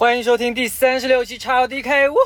欢迎收听第三十六期超 DK，呜呼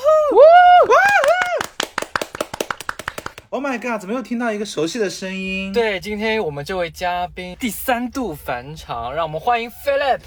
！Oh my god！怎么又听到一个熟悉的声音？，对，今天我们这位嘉宾第三度返场，让我们欢迎 Philip。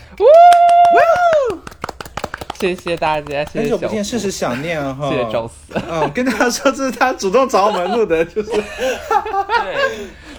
谢谢大家，谢谢久不见，甚是想念啊哈。谢谢赵四，嗯，跟大家说，这是他主动找我们录的，就是 对，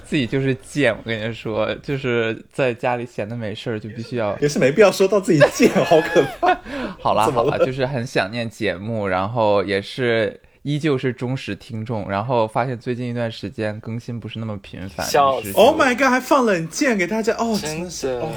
自己就是贱。我跟你说，就是在家里闲的没事儿，就必须要 也是没必要说到自己贱，好可怕。好啦好啦，就是很想念节目，然后也是依旧是忠实听众，然后发现最近一段时间更新不是那么频繁，笑就是 Oh my god！还放冷箭给大家，哦，真真的是，哦，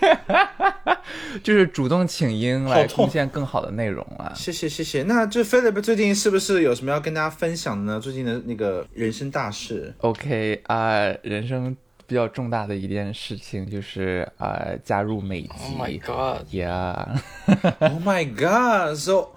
就是主动请缨来贡献更好的内容了。谢谢谢谢。那这 Philip 最近是不是有什么要跟大家分享的呢？最近的那个人生大事。OK 啊、人生比较重大的一件事情就是啊、加入美籍。Oh my god！Yeah，Oh my god！So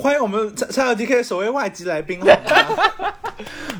欢迎我们蔡蔡尔 DK 首位外籍来宾，好吗？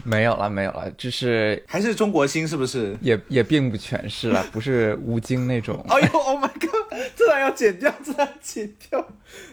没有了没有了，就是还是中国心是不是？也也并不全是了，不是吴京那种。哎呦，Oh my god！这段要剪掉，这段要剪掉。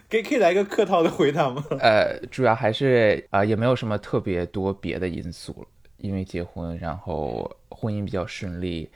可以可以来个客套的回答吗？呃，主要还是啊、也没有什么特别多别的因素了，因为结婚，然后婚姻比较顺利，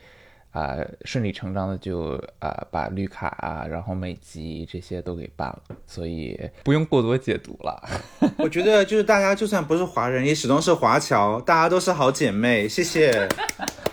啊、顺理成章的就啊、把绿卡啊，然后美籍这些都给办了，所以不用过多解读了。我觉得就是大家就算不是华人，也始终是华侨，大家都是好姐妹。谢谢，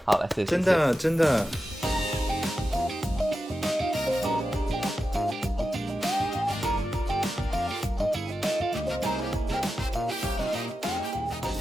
好了，谢谢。真的真的。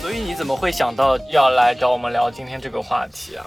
所以你怎么会想到要来找我们聊今天这个话题啊？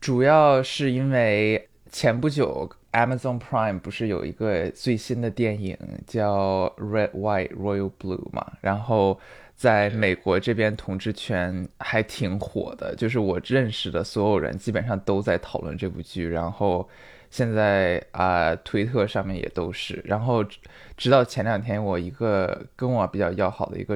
主要是因为前不久 Amazon Prime 不是有一个最新的电影叫《Red White Royal Blue》嘛，然后在美国这边同志圈还挺火的，就是我认识的所有人基本上都在讨论这部剧，然后现在啊、推特上面也都是，然后直直到前两天我一个跟我比较要好的一个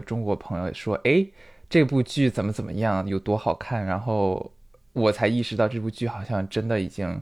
中国朋友说，诶，这部剧怎么怎么样，有多好看，然后我才意识到这部剧好像真的已经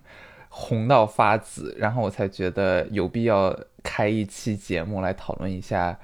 红到发紫，然后我才觉得有必要开一期节目来讨论一下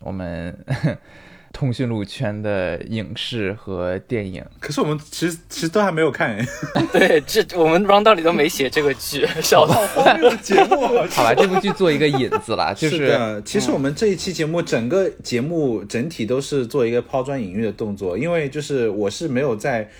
我们 通讯录圈的影视和电影。可是我们其实其实都还没有看，对，这我们 round 到里都没写这个剧，笑到。荒谬的节目啊。好吧，这部剧做一个引子啦，就是的，其实我们这一期节目，整个节目整体都是做一个抛砖引玉的动作，因为就是我是没有在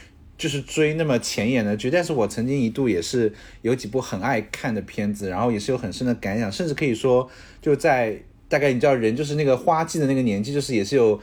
就是追那么前沿的剧，但是我曾经一度也是有几部很爱看的片子，然后也是有很深的感想，甚至可以说就在大概你知道人就是那个花季的那个年纪，就是也是有。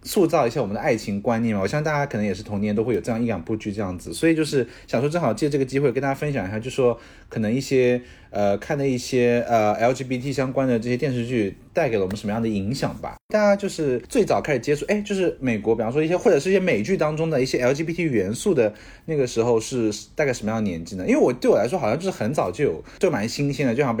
塑造一下我们的爱情观念嘛，我相信大家可能也是童年都会有这样一两部剧这样子，所以就是想说正好借这个机会跟大家分享一下，就说可能一些呃看的一些呃 LGBT 相关的这些电视剧带给了我们什么样的影响吧。大家就是最早开始接触，哎，就是美国，比方说一些或者是一些美剧当中的一些 LGBT 元素的那个时候是大概什么样的年纪呢？因为我对我来说好像就是很早就有，就蛮新鲜的，就好像比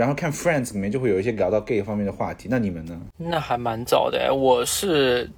方说看 Friends 里面就会有一些聊到 gay 方面的话题，那你们呢？那还蛮早的哎，我是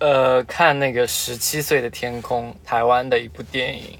呃看那个十七岁的天空，台湾的一部电影，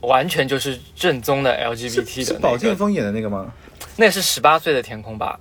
完全就是正宗的 LGBT 的那个，宝剑锋演的那个吗？那是十八岁的天空吧？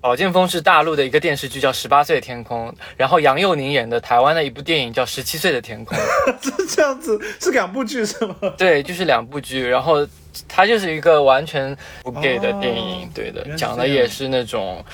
宝剑锋是大陆的一个电视剧叫《十八岁的天空》，然后杨佑宁演的台湾的一部电影叫《十七岁的天空》。是这样子，是两部剧是吗？对，就是两部剧，然后它就是一个完全不 gay 的电影，哦对的讲的也是那种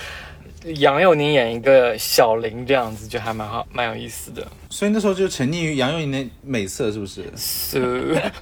杨佑宁演一个小林这样子，就还蛮好，蛮有意思的。所以那时候就沉溺于杨佑宁的美色，是不是？So,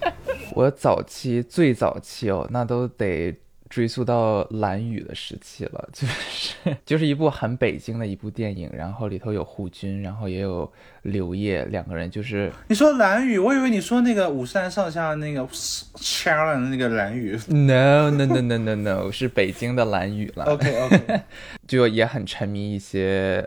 我早期最早期哦，那都得追溯到蓝雨的时期了，就是 就是一部很北京的一部电影，然后里头有胡军，然后也有刘烨两个人，就是你说蓝宇，我以为你说那个五山上下那个 Sharon 的那个蓝宇。no no no no no no 是北京的蓝宇了。OK OK，就也很沉迷一些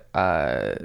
呃，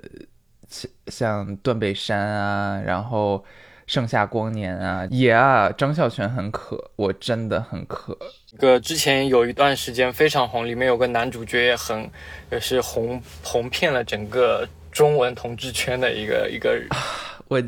像像断背山啊，然后盛夏光年啊，也啊，张孝全很渴，我真的很可。一个之前有一段时间非常红，里面有个男主角也很，也是红红遍了整个中文同志圈的一个一个人。我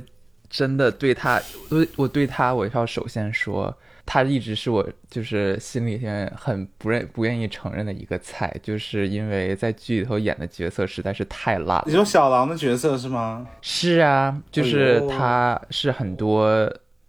真的对他，我我对他，我要首先说，他一直是我就是心里面很不认不愿意承认的一个菜，就是因为在剧里头演的角色实在是太烂了。你说小狼的角色是吗？是啊，就是他是很多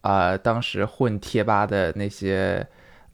啊、呃当时混贴吧的那些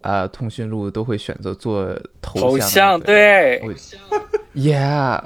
呃通讯录都会选择做头头像对，我，Yeah，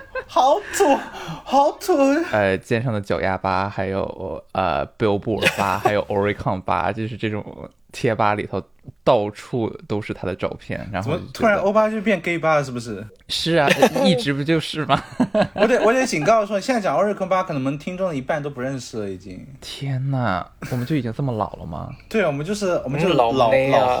好土，好土！呃，肩上的脚丫疤，还有呃 Billboard 疤，还有 Oricon 疤，就是这种贴吧里头到处都是他的照片，然怎么后就觉得突然欧巴就变 gay 吧了？是不是？是啊，一直不就是吗？我得我得警告说，现在讲奥瑞康巴，可能我们听众的一半都不认识了，已经。天呐，我们就已经这么老了吗？对，我们就是我们就是嗯老老啊老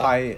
嗨。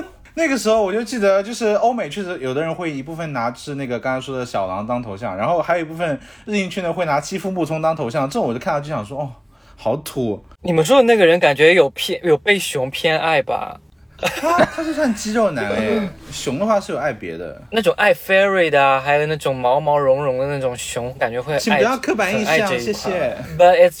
那个时候我就记得，就是欧美确实有的人会一部分拿是那个刚才说的小狼当头像，然后还有一部分日印区呢会拿欺负木聪当头像，这种我就看到就想说，哦，好土。你们说的那个人感觉有偏有被熊偏爱吧？他他是算肌肉男哎，熊的话是有爱别的。那种爱 fairy 的啊，还有那种毛毛茸茸的那种熊，感觉会爱。请不要刻板印象，谢谢。But it's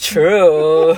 true。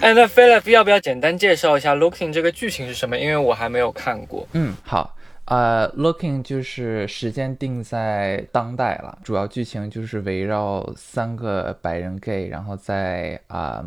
哎，那 Philip 要不要简单介绍一下《Looking》这个剧情是什么？因为我还没有看过。嗯，好。呃，Looking 就是时间定在当代了，主要剧情就是围绕三个白人 gay，然后在啊、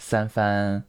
三藩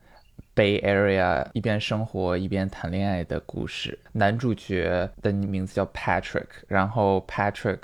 Bay Area 一边生活一边谈恋爱的故事。男主角的名字叫 Patrick，然后 Patrick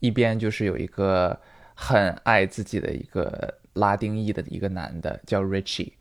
一边就是有一个很爱自己的一个拉丁裔的一个男的叫 Richie。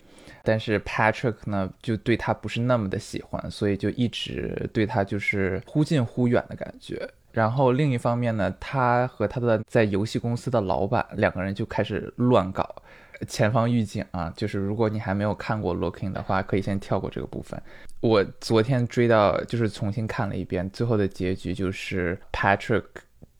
但是 Patrick 呢，就对他不是那么的喜欢，所以就一直对他就是忽近忽远的感觉。然后另一方面呢，他和他的在游戏公司的老板两个人就开始乱搞。前方预警啊，就是如果你还没有看过 Looking 的话，可以先跳过这个部分。我昨天追到，就是重新看了一遍，最后的结局就是 Patrick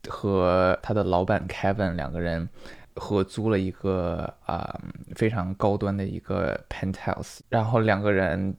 和他的老板 Kevin 两个人合租了一个啊、非常高端的一个 penthouse，然后两个人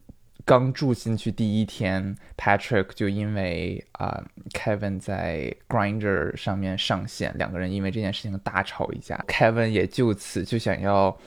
刚住进去第一天，Patrick 就因为啊、Kevin 在 Grinder 上面上线，两个人因为这件事情大吵一架，Kevin 也就此就想要。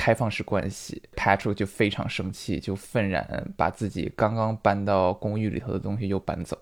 开放式关系，Patrick 就非常生气，就愤然把自己刚刚搬到公寓里头的东西又搬走，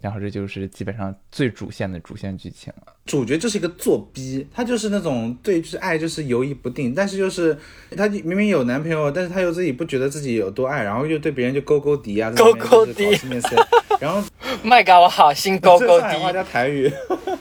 然后这就是基本上最主线的主线剧情了。主角就是一个作逼，他就是那种对就是爱就是犹疑不定，但是就是他明明有男朋友，但是他又自己不觉得自己有多爱，然后又对别人就勾勾敌啊，勾勾敌就是搞四面塞，然后麦嘎，我好心勾勾这上海话。加台语，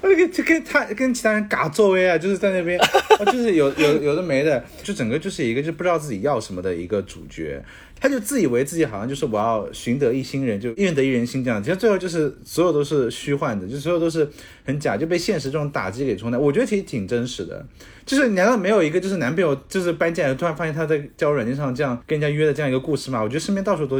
那个就跟他跟其他人嘎作威啊，就是在那边，哦就是有有有的没的，就整个就是一个就不知道自己要什么的一个主角。他就自以为自己好像就是我要寻得一心人，就愿得一人心这样，其实最后就是所有都是虚幻的，就所有都是很假，就被现实这种打击给冲淡。我觉得其实挺真实的，就是难道没有一个就是男朋友就是搬进来，突然发现他在交友软件上这样跟人家约的这样一个故事吗？我觉得身边到处都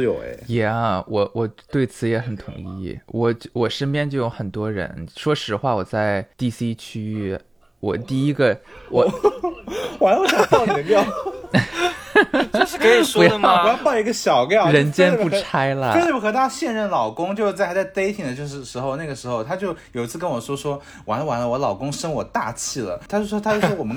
有哎。Yeah，我我对此也很同意。我我身边就有很多人，说实话，我在 DC 区域，我第一个我 完了，我想爆你的料，这是可以说的吗我要吗？爆一个小料，人间不拆了。Philip 和她现任老公就是在还在 dating 的就是时候，那个时候她就有一次跟我说说，完了完了，我老公生我大气了。他就说他就说我们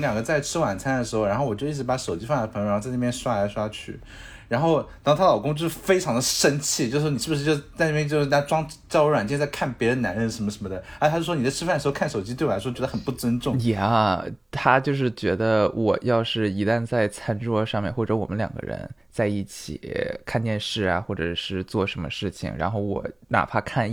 两个在吃晚餐的时候，然后我就一直把手机放在旁边，然后在那边刷来刷去。然后，然后她老公就是非常的生气，就说你是不是就在那边就是在装交友软件，在看别的男人什么什么的。啊，他就说你在吃饭的时候看手机，对我来说觉得很不尊重。呀他就是觉得我要是一旦在餐桌上面，或者我们两个人在一起看电视啊，或者是做什么事情，然后我哪怕看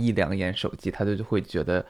一两眼手机，他就会觉得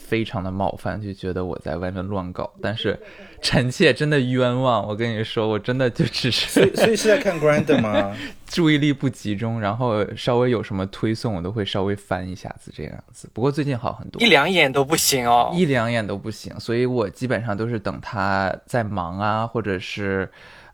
非常的冒犯，就觉得我在外面乱搞。但是臣妾真的冤枉，我跟你说，我真的就只所以，是所以是在看 Grand 吗？注意力不集中，然后稍微有什么推送，我都会稍微翻一下子这样子。不过最近好很多一。两眼都不行哦。一两眼都不行，所以我基本上都是等他在忙啊，或者是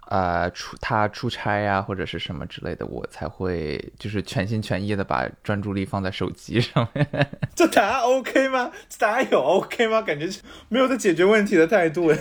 呃出他出差啊，或者是什么之类的，我才会就是全心全意的把专注力放在手机上面。这答案 OK 吗？这答案有 OK 吗？感觉是没有在解决问题的态度哎。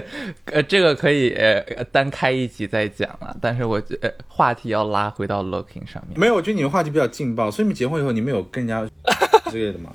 呃，这个可以呃单开一集再讲了，但是我呃话题要拉回到 looking 上面。没有，我觉得你们话题比较劲爆，所以你们结婚以后，你们有跟人家 之类的吗？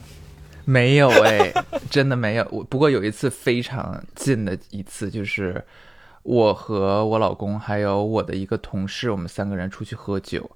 没有哎，真的没有。我不过有一次非常近的一次，就是我和我老公还有我的一个同事，我们三个人出去喝酒，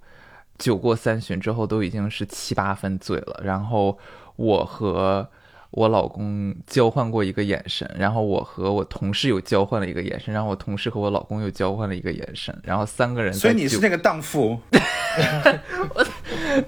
酒过三巡之后都已经是七八分醉了。然后我和我老公交换过一个眼神，然后我和我同事又交换了一个眼神，然后我同事和我老公又交换了一个眼神，然后三个人。所以你是那个荡妇。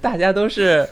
大家都是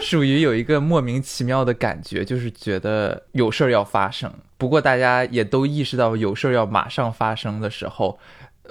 属于有一个莫名其妙的感觉，就是觉得有事儿要发生。不过大家也都意识到有事儿要马上发生的时候，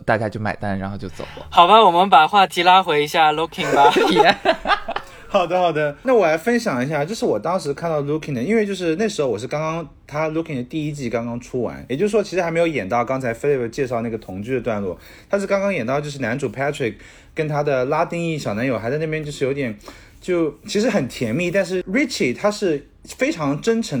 大家就买单，然后就走了。好吧，我们把话题拉回一下 Looking 吧。好的，好的。那我来分享一下，就是我当时看到 Looking 的，因为就是那时候我是刚刚他 Looking 的第一季刚刚出完，也就是说其实还没有演到刚才 Philip 介绍那个同居的段落，他是刚刚演到就是男主 Patrick 跟他的拉丁裔小男友还在那边就是有点就其实很甜蜜，但是 Richie 他是非常真诚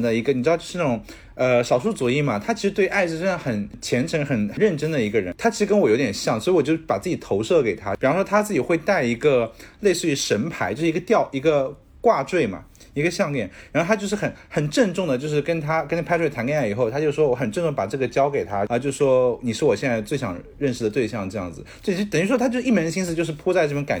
的一个，你知道就是那种。呃，少数族裔嘛，他其实对爱是真的很虔诚、很认真的一个人。他其实跟我有点像，所以我就把自己投射给他。比方说，他自己会带一个类似于神牌，就是一个吊一个挂坠嘛。一个项链，然后他就是很很郑重的，就是跟他跟 Patrick 谈恋爱以后，他就说我很郑重把这个交给他，啊，就说你是我现在最想认识的对象，这样子，这就等于说他就一门心思就是扑在这份感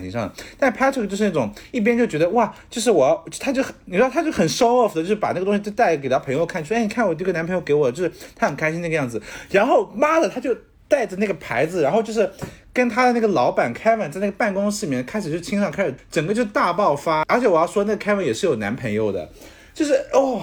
情上。但 Patrick 就是那种一边就觉得哇，就是我要，他就很，你知道他就很 show off 的，就是把那个东西就带给他朋友看，说哎，你看我这个男朋友给我，就是他很开心那个样子。然后妈的，他就。带着那个牌子，然后就是跟他的那个老板 Kevin 在那个办公室里面开始就亲上，开始整个就大爆发。而且我要说，那个 Kevin 也是有男朋友的，就是哦，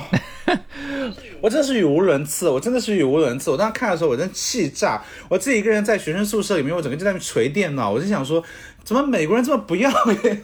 我真的是语无伦次，我真的是语无伦次。我当时看的时候，我真气炸。我自己一个人在学生宿舍里面，我整个就在那捶电脑，我就想说，怎么美国人这么不要脸？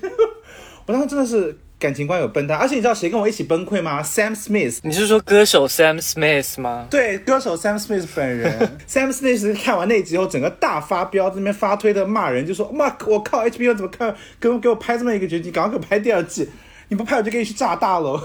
我当时真的是。感情观有崩塌，而且你知道谁跟我一起崩溃吗？Sam Smith，你是说歌手 Sam Smith 吗？对，歌手 Sam Smith 本人。Sam Smith 看完那集后，整个大发飙，这边发推的骂人，就说妈，我靠，HBO 怎么看，给我给我拍这么一个剧，你赶快给我拍第二季，你不拍我就给你去炸大楼。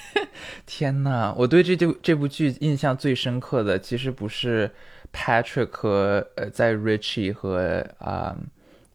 天呐，我对这就这部剧印象最深刻的，其实不是 Patrick 和呃，在 Richie 和啊。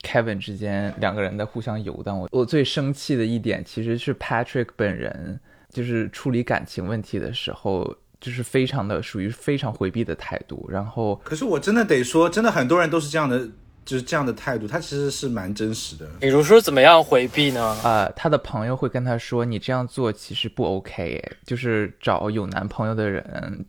Kevin 之间两个人在互相游荡，我我最生气的一点其实是 Patrick 本人，就是处理感情问题的时候，就是非常的属于非常回避的态度。然后，可是我真的得说，真的很多人都是这样的。就是这样的态度，他其实是蛮真实的。比如说，怎么样回避呢？呃，他的朋友会跟他说：“你这样做其实不 OK，就是找有男朋友的人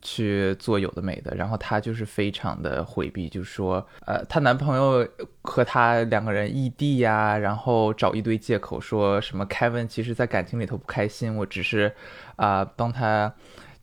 去做有的没的。”然后他就是非常的回避，就说：“呃，她男朋友和她两个人异地呀，然后找一堆借口，说什么 Kevin 其实在感情里头不开心，我只是啊帮他。”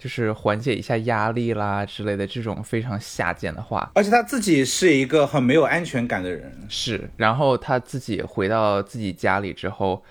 就是缓解一下压力啦之类的这种非常下贱的话，而且他自己是一个很没有安全感的人，是。然后他自己回到自己家里之后，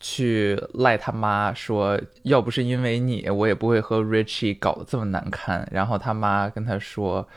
去赖他妈说，要不是因为你，我也不会和 Richie 搞得这么难堪。然后他妈跟他说，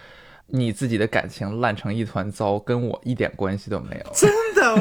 你自己的感情烂成一团糟，跟我一点关系都没有。真的，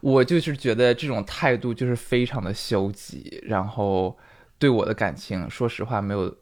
我 我就是觉得这种态度就是非常的消极，然后对我的感情，说实话没有。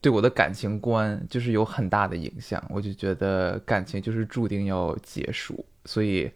对我的感情观就是有很大的影响，我就觉得感情就是注定要结束，所以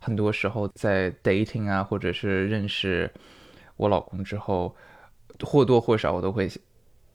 很多时候在 dating 啊，或者是认识我老公之后，或多或少我都会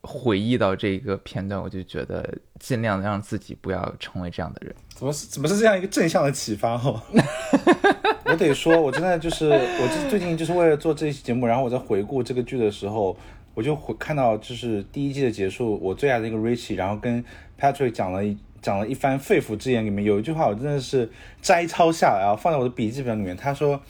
回忆到这一个片段，我就觉得尽量让自己不要成为这样的人。怎么是怎么是这样一个正向的启发哦？我得说，我真的就是我最近就是为了做这期节目，然后我在回顾这个剧的时候。我就会看到，就是第一季的结束，我最爱的一个 Richie，然后跟 Patrick 讲了一讲了一番肺腑之言，里面有一句话我真的是摘抄下来啊，放在我的笔记本里面。他说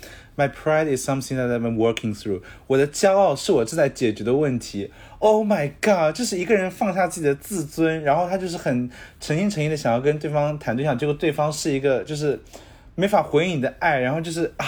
：“My pride is something that I've been working through。”我的骄傲是我正在解决的问题。Oh my god！就是一个人放下自己的自尊，然后他就是很诚心诚意的想要跟对方谈对象，结果对方是一个就是没法回应你的爱，然后就是啊，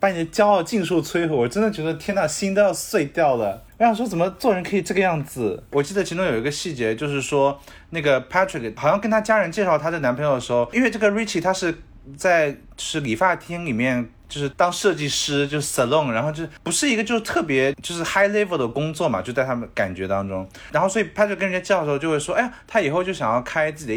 把你的骄傲尽数摧毁。我真的觉得天呐，心都要碎掉了。我想说，怎么做人可以这个样子？我记得其中有一个细节，就是说那个 Patrick 好像跟他家人介绍他的男朋友的时候，因为这个 Richie 他是在是理发厅里面，就是当设计师，就是 salon，然后就不是一个就是特别就是 high level 的工作嘛，就在他们感觉当中。然后所以 Patrick 跟人家介绍的时候就会说，哎呀，他以后就想要开自己的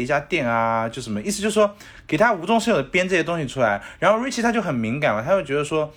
一家店啊，就什么意思？就是说给他无中生有的编这些东西出来。然后 Richie 他就很敏感嘛，他就觉得说。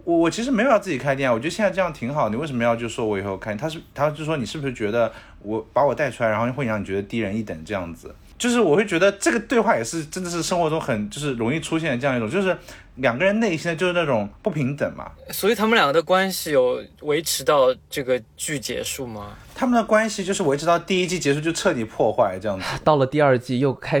我我其实没有要自己开店，我觉得现在这样挺好。你为什么要就说我以后开？他是他就说你是不是觉得我把我带出来，然后会让你觉得低人一等这样子？就是我会觉得这个对话也是真的是生活中很就是容易出现的这样一种，就是两个人内心的就是那种不平等嘛。所以他们两个的关系有维持到这个剧结束吗？他们的关系就是维持到第一季结束就彻底破坏这样子。到了第二季又开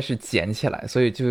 始捡起来，所以就。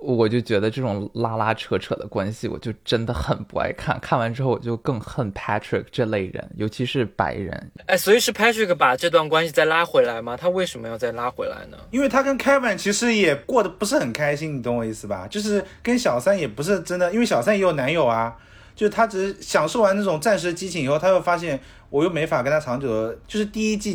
我就觉得这种拉拉扯扯的关系，我就真的很不爱看。看完之后，我就更恨 Patrick 这类人，尤其是白人。哎，所以是 Patrick 把这段关系再拉回来吗？他为什么要再拉回来呢？因为他跟 Kevin 其实也过得不是很开心，你懂我意思吧？就是跟小三也不是真的，因为小三也有男友啊。就是他只是享受完那种暂时的激情以后，他又发现我又没法跟他长久的。就是第一季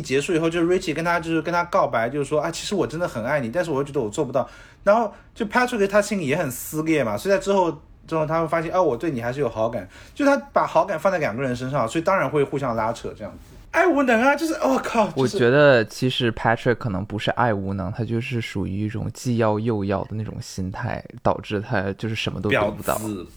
结束以后，就是 Richie 跟他就是跟他告白，就是说啊，其实我真的很爱你，但是我又觉得我做不到。然后就 Patrick 他心里也很撕裂嘛，所以在之后之后他会发现，哦，我对你还是有好感，就他把好感放在两个人身上，所以当然会互相拉扯这样子。爱无能啊，就是我靠！我觉得其实 Patrick 可能不是爱无能，他就是属于一种既要又要的那种心态，导致他就是什么都得不到。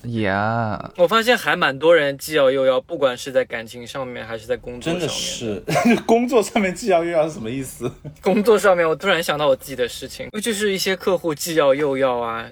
Yeah，我发现还蛮多人既要又要，不管是在感情上面还是在工作上面。真的是 工作上面既要又要是什么意思？工作上面，我突然想到我自己的事情，就是一些客户既要又要啊，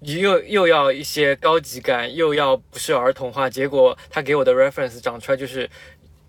又又要一些高级感，又要不是儿童化，结果他给我的 reference 长出来就是。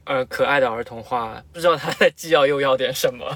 呃，可爱的儿童画，不知道他在既要又要点什么，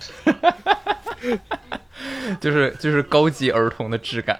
就是就是高级儿童的质感，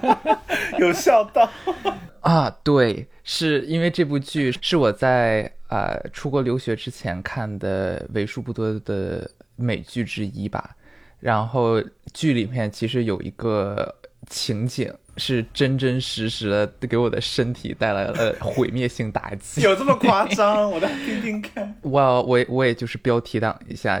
有笑到 啊！对，是因为这部剧是我在呃出国留学之前看的为数不多的美剧之一吧。然后剧里面其实有一个情景。是真真实实的给我的身体带来了毁灭性打击，有这么夸张？我再听听看。哇，我我也就是标题党一下，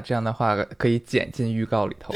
这样的话可以剪进预告里头。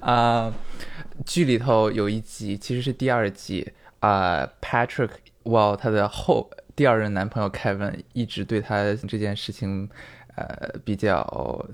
啊，剧里头有一集其实是第二集啊，Patrick，哇，他的后第二任男朋友 Kevin 一直对他这件事情，呃，比较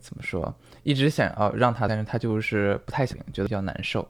怎么说？一直想要让他，但是他就是不太行，觉得比较难受。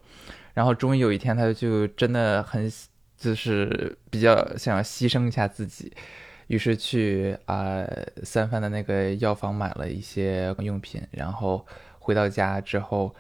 然后终于有一天，他就真的很就是比较想要牺牲一下自己，于是去啊三番的那个药房买了一些用品，然后回到家之后，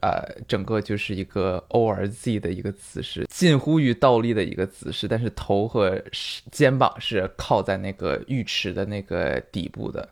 呃，整个就是一个 O R Z 的一个姿势，近乎于倒立的一个姿势，但是头和肩膀是靠在那个浴池的那个底部的。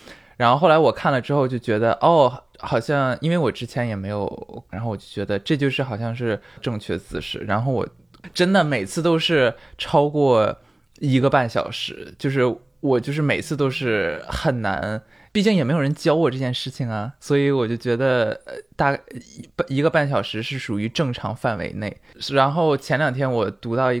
然后后来我看了之后就觉得，哦，好像因为我之前也没有，然后我就觉得这就是好像是正确姿势。然后我真的每次都是超过一个半小时，就是我就是每次都是很难，毕竟也没有人教我这件事情啊，所以我就觉得大一一个半小时是属于正常范围内。然后前两天我读到一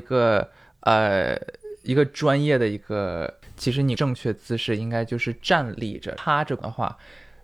个呃一个专业的一个。其实你正确姿势应该就是站立着，趴着的话，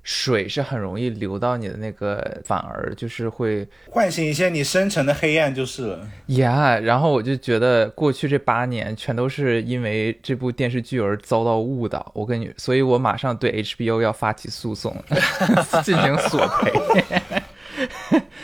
水是很容易流到你的那个，反而就是会唤醒一些你深沉的黑暗，就是了。呀，然后我就觉得过去这八年全都是因为这部电视剧而遭到误导，我跟你，所以我马上对 HBO 要发起诉讼，进行索赔。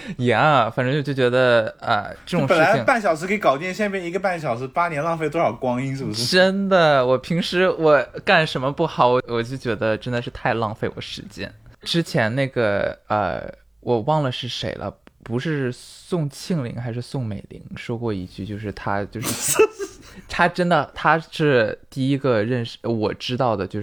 呀，反正就就觉得啊，这种本来半小时可以搞定，现在变一个半小时，八年浪费多少光阴，是不是？真的，我平时我干什么不好，我我就觉得真的是太浪费我时间。之前那个呃，我忘了是谁了，不是宋庆龄还是宋美龄说过一句，就是她就是 她真的她是第一个认识我知道的，就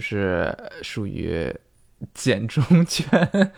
是属于。简中圈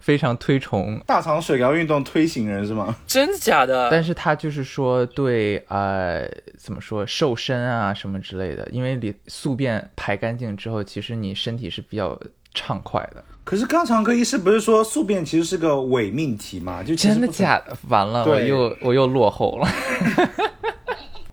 非常推崇大肠水疗运动推行人是吗？真的假的？但是他就是说对呃怎么说瘦身啊什么之类的，因为你宿便排干净之后，其实你身体是比较畅快的。可是肛肠科医师不是说宿便其实是个伪命题吗？就真的假的？完了，我又我又落后了。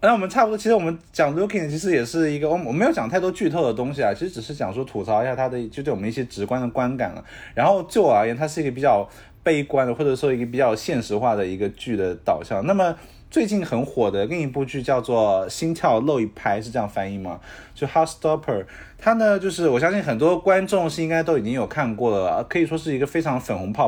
那我们差不多，其实我们讲 looking 其实也是一个，我我没有讲太多剧透的东西啊，其实只是讲说吐槽一下他的，就对我们一些直观的观感了。然后就我而言，它是一个比较悲观的，或者说一个比较现实化的一个剧的导向。那么最近很火的另一部剧叫做《心跳漏一拍》，是这样翻译吗？就 h o t Stopper，它呢就是我相信很多观众是应该都已经有看过了，可以说是一个非常粉红泡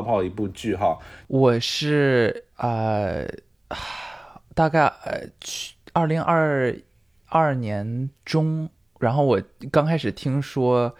泡的一部剧哈。我是呃 大概呃去。二零二二年中，然后我刚开始听说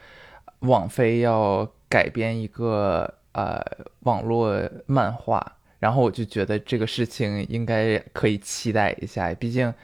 网飞要改编一个呃网络漫画，然后我就觉得这个事情应该可以期待一下，毕竟。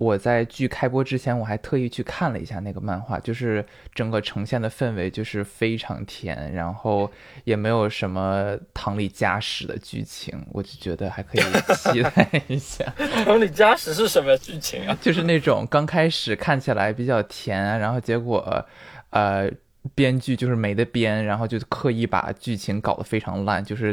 我在剧开播之前，我还特意去看了一下那个漫画，就是整个呈现的氛围就是非常甜，然后也没有什么唐里加史的剧情，我就觉得还可以期待一下。唐里加史是什么剧情啊？就是那种刚开始看起来比较甜，然后结果，呃，编剧就是没得编，然后就刻意把剧情搞得非常烂，就是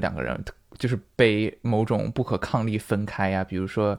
两个人就是被某种不可抗力分开呀，比如说。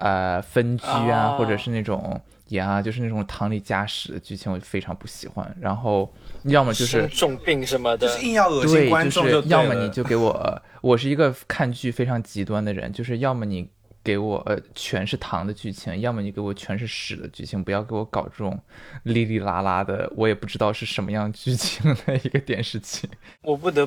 呃，分居啊，或者是那种呀，就是那种糖里加史的剧情，我就非常不喜欢。然后，要么就是重病什么的，就是硬要恶心观众。对，就是要么你就给我，我是一个看剧非常极端的人，就是要么你给我呃全是糖的剧情，要么你给我全是屎的剧情，不要给我搞这种哩哩啦啦的，我也不知道是什么样剧情的一个电视剧。我不得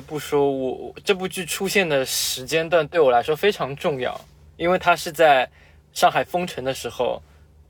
不说，我这部剧出现的时间段对我来说非常重要，因为它是在。上海封城的时候，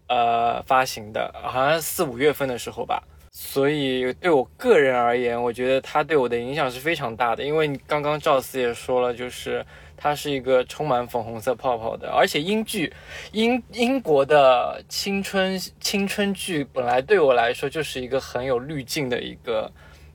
呃，发行的，好像四五月份的时候吧。所以对我个人而言，我觉得它对我的影响是非常大的。因为刚刚赵四也说了，就是它是一个充满粉红色泡泡的，而且英剧，英英国的青春青春剧本来对我来说就是一个很有滤镜的一个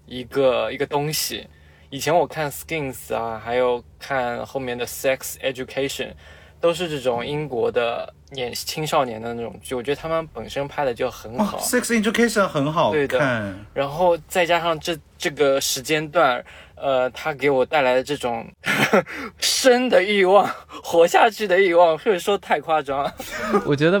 一个一个东西。以前我看 Skins 啊，还有看后面的 Sex Education。都是这种英国的年青少年的那种剧，我觉得他们本身拍的就很好。Sex Education 很好对的，然后再加上这这个时间段，呃，他给我带来的这种 生的欲望、活下去的欲望，或者说太夸张？我觉得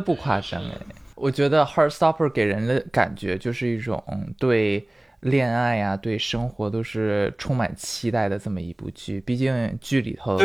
不夸张哎，我觉得 Heartstopper 给人的感觉就是一种对。恋爱呀，对生活都是充满期待的这么一部剧。毕竟剧里头的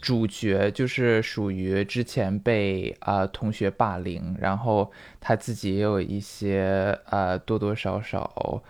主角就是属于之前被啊同学霸凌，然后他自己也有一些呃多多少少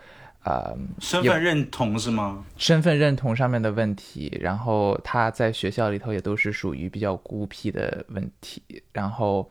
呃身份认同是吗？身份认同上面的问题，然后他在学校里头也都是属于比较孤僻的问题，然后。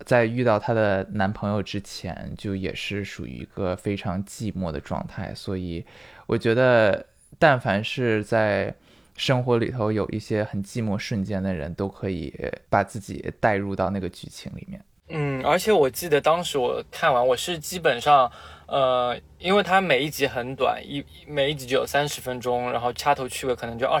在遇到她的男朋友之前，就也是属于一个非常寂寞的状态，所以我觉得，但凡是在生活里头有一些很寂寞瞬间的人，都可以把自己带入到那个剧情里面。嗯，而且我记得当时我看完，我是基本上，呃，因为它每一集很短，一每一集就有三十分钟，然后掐头去尾可能就二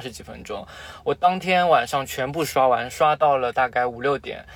十几分钟，我当天晚上全部刷完，刷到了大概五六点。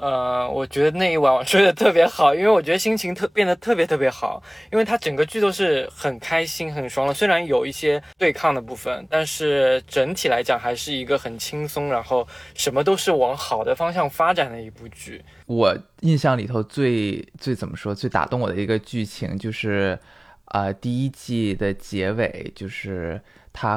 呃，我觉得那一晚我睡得特别好，因为我觉得心情特变得特别特别好，因为它整个剧都是很开心很爽的，虽然有一些对抗的部分，但是整体来讲还是一个很轻松，然后什么都是往好的方向发展的一部剧。我印象里头最最怎么说最打动我的一个剧情就是，呃，第一季的结尾就是她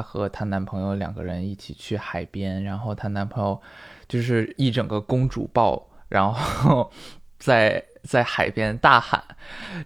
和她男朋友两个人一起去海边，然后她男朋友就是一整个公主抱。然后，在在海边大喊：“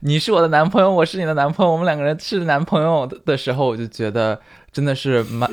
你是我的男朋友，我是你的男朋友，我们两个人是男朋友的时候，我就觉得真的是蛮，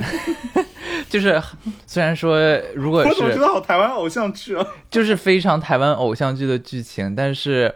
就是虽然说如果是我觉得好台湾偶像剧啊，就是非常台湾偶像剧的剧情，但是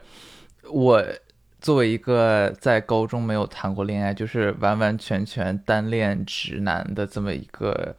我作为一个在高中没有谈过恋爱，就是完完全全单恋直男的这么一个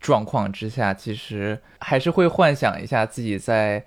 状况之下，其实还是会幻想一下自己在。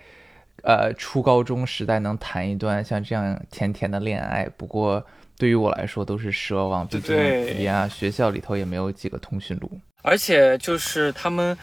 呃，初高中时代能谈一段像这样甜甜的恋爱，不过对于我来说都是奢望。毕竟呀，学校里头也没有几个通讯录。而且就是他们，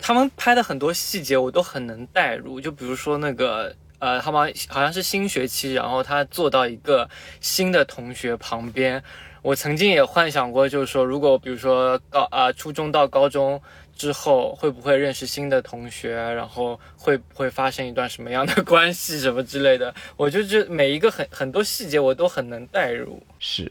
他们拍的很多细节我都很能代入。就比如说那个，呃，他们好像是新学期，然后他坐到一个新的同学旁边。我曾经也幻想过，就是说，如果比如说高啊，初中到高中。之后会不会认识新的同学？然后会不会发生一段什么样的 关系什么之类的？我就觉得每一个很很多细节我都很能代入。是，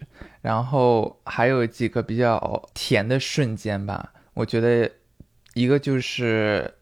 然后还有几个比较甜的瞬间吧。我觉得一个就是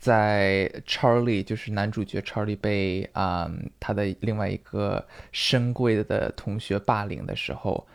在 Charlie，就是男主角 Charlie 被啊他的另外一个深贵的同学霸凌的时候。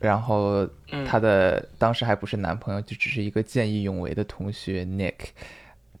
然后他的当时还不是男朋友，就只是一个见义勇为的同学 Nick，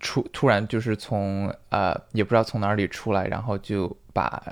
出突然就是从呃也不知道从哪里出来，然后就把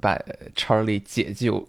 把 Charlie 解救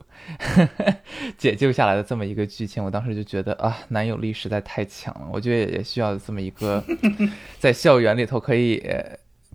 解救下来的这么一个剧情，我当时就觉得啊，男友力实在太强了。我觉得也需要这么一个 在校园里头可以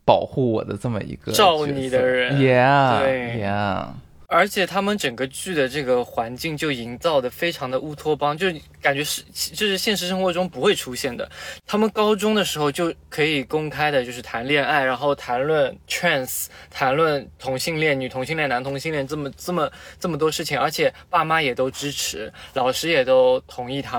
保护我的这么一个照你的人，Yeah，对，Yeah。而且他们整个剧的这个环境就营造的非常的乌托邦，就是感觉是就是现实生活中不会出现的。他们高中的时候就可以公开的，就是谈恋爱，然后谈论 trans，谈论同性恋、女同性恋、男同性恋这么这么这么多事情，而且爸妈也都支持，老师也都同意他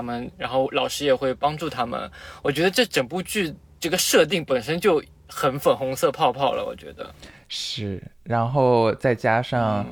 们，然后老师也会帮助他们。我觉得这整部剧这个设定本身就很粉红色泡泡了，我觉得是，然后再加上。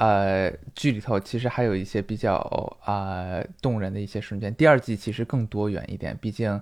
呃，剧里头其实还有一些比较啊动人的一些瞬间。第二季其实更多元一点，毕竟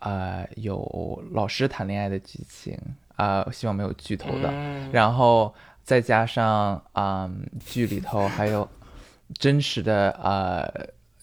呃有老师谈恋爱的剧情啊，希望没有剧透的。然后再加上啊剧里头还有真实的啊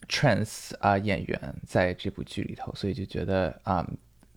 trans 啊演员在这部剧里头，所以就觉得啊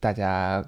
大家。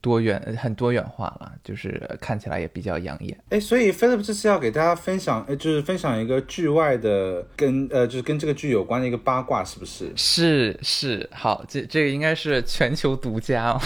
多元很多元化了，就是看起来也比较养眼。哎，所以 Philip 这次要给大家分享，呃，就是分享一个剧外的跟呃，就是跟这个剧有关的一个八卦，是不是？是是，好，这这个应该是全球独家，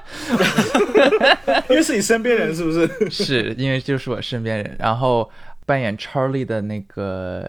因为是你身边人，是不是？是因为就是我身边人，然后扮演 Charlie 的那个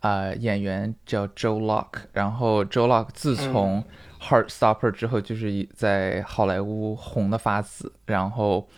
啊演员叫 Joe Lock，然后 Joe Lock 自从 Heartstopper 之后就是在好莱坞红的发紫，然后，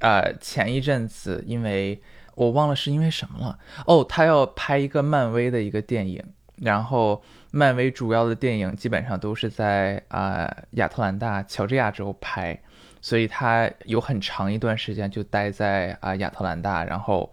呃前一阵子因为我忘了是因为什么了哦，他要拍一个漫威的一个电影，然后漫威主要的电影基本上都是在啊亚特兰大乔治亚州拍，所以他有很长一段时间就待在啊亚特兰大，然后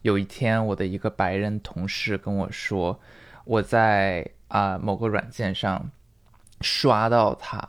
有一天我的一个白人同事跟我说，我在啊某个软件上。刷到他，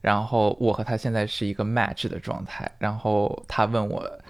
然后我和他现在是一个 match 的状态，然后他问我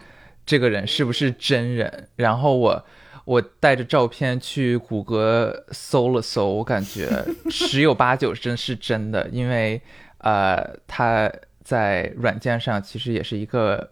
这个人是不是真人，然后我我带着照片去谷歌搜了搜，我感觉十有八九真是真的，因为呃他在软件上其实也是一个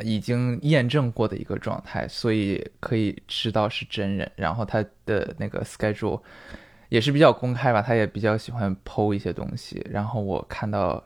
已经验证过的一个状态，所以可以知道是真人，然后他的那个 schedule。也是比较公开吧，他也比较喜欢剖一些东西。然后我看到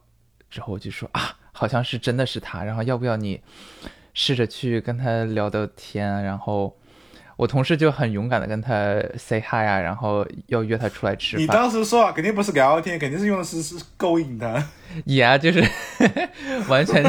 之后就说啊，好像是真的是他。然后要不要你试着去跟他聊聊天？然后我同事就很勇敢的跟他 say hi 啊，然后要约他出来吃饭。你当时说啊，肯定不是聊天，肯定是用的是是勾引他。也啊，就是 完全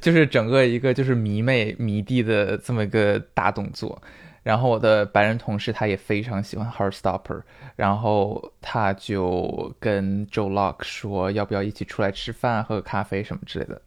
就是整个一个就是迷妹迷弟的这么一个大动作。然后我的白人同事他也非常喜欢 Heartstopper，然后他就跟 Joe Lock 说要不要一起出来吃饭、喝个咖啡什么之类的。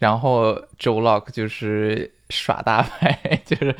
然后 Joe Lock 就是耍大牌，就是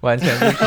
完全就是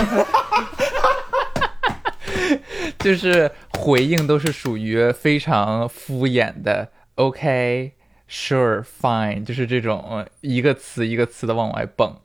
就是回应都是属于非常敷衍的，OK，Sure，Fine，就是这种一个词一个词的往外蹦。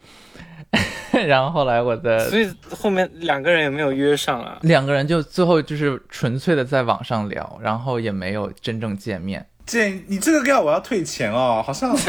然后后来我的，所以后面两个人也没有约上啊。两个人就最后就是纯粹的在网上聊，然后也没有真正见面。姐你这个料我要退钱哦，好像。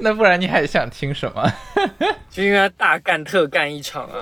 那不然你还想听什么？就应该大干特干一场啊！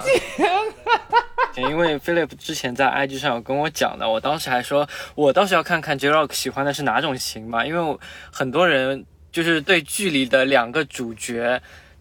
因为 Philip 之前在 IG 上有跟我讲的，我当时还说，我倒是要看看 J Rock 喜欢的是哪种型嘛，因为很多人就是对剧里的两个主角。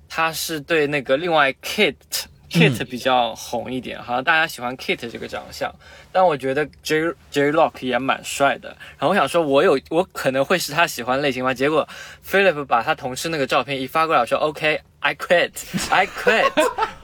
他是对那个另外 Kit Kit 比较红一点，好像大家喜欢 Kit 这个长相，但我觉得 J J Lock 也蛮帅的。然后我想说，我有我可能会是他喜欢类型吗？结果 Philip 把他同事那个照片一发过来，说 OK I quit I quit，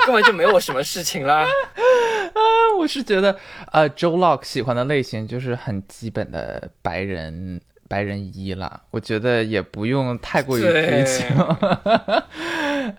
根本就没有什么事情啦。啊，我是觉得呃 Joe Lock 喜欢的类型就是很基本的白人。白人一了，我觉得也不用太过于追求。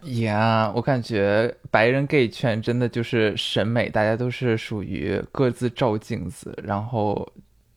呀，我感觉白人 gay 圈真的就是审美，大家都是属于各自照镜子，然后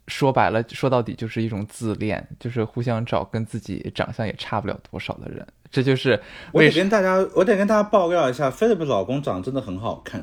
说白了，说到底就是一种自恋，就是互相找跟自己长相也差不了多少的人，这就是我得跟大家，我得跟大家爆料一下，Philip 老公长真的很好看，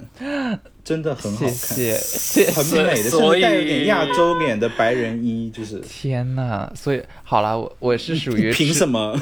真的很好看，谢谢谢很美的，甚所以带有点亚洲脸的白人一，就是 天呐，所以好了，我我是属于凭什么么？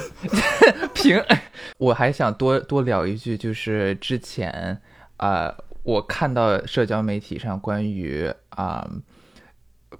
凭？我还想多多聊一句，就是之前啊、呃我看到社交媒体上关于啊、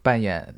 扮演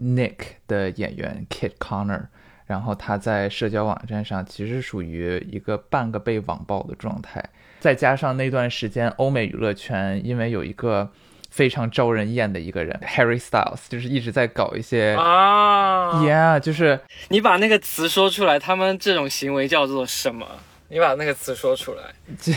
Nick 的演员 Kit Connor，然后他在社交网站上其实属于一个半个被网暴的状态，再加上那段时间欧美娱乐圈因为有一个非常招人厌的一个人 Harry Styles，就是一直在搞一些。啊 Yeah，就是你把那个词说出来，他们这种行为叫做什么？你把那个词说出来。这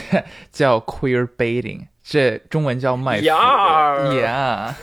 叫 queer baiting，这中文叫卖腐。呀儿 Yeah，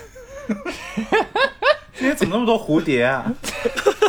今天怎么那么多蝴蝶啊？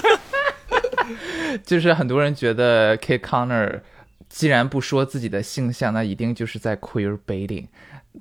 就是很多人觉得 Kit Connor 既然不说自己的性向，那一定就是在 queer baiting。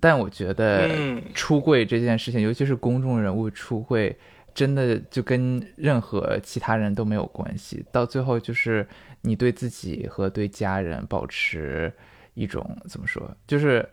但我觉得嗯出柜这件事情，尤其是公众人物出柜，真的就跟任何其他人都没有关系。到最后就是你对自己和对家人保持一种怎么说，就是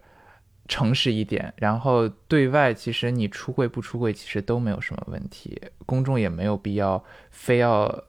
诚实一点，然后对外其实你出柜不出柜其实都没有什么问题，公众也没有必要非要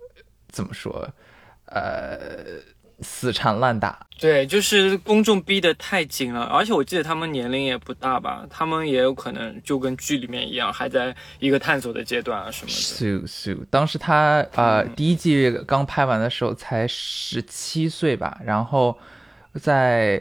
怎么说，呃，死缠烂打。对，就是公众逼得太紧了，而且我记得他们年龄也不大吧，他们也有可能就跟剧里面一样，还在一个探索的阶段啊什么的。当时他呃、第一季刚拍完的时候才十七岁吧，然后在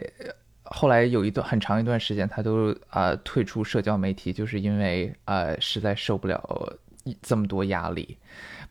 后来有一段很长一段时间，他都啊、呃退出社交媒体，就是因为呃实在受不了这么多压力。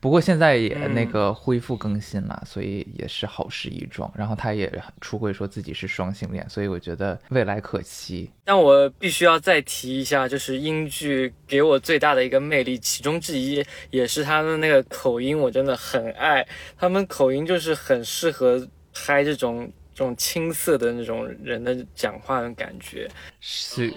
不过现在也嗯那个恢复更新了，所以也是好事一桩。然后他也出柜说自己是双性恋，所以我觉得未来可期。但我必须要再提一下，就是英剧给我最大的一个魅力，其中之一也是他的那个口音，我真的很爱。他们口音就是很适合拍这种这种青涩的那种人的讲话的感觉。是，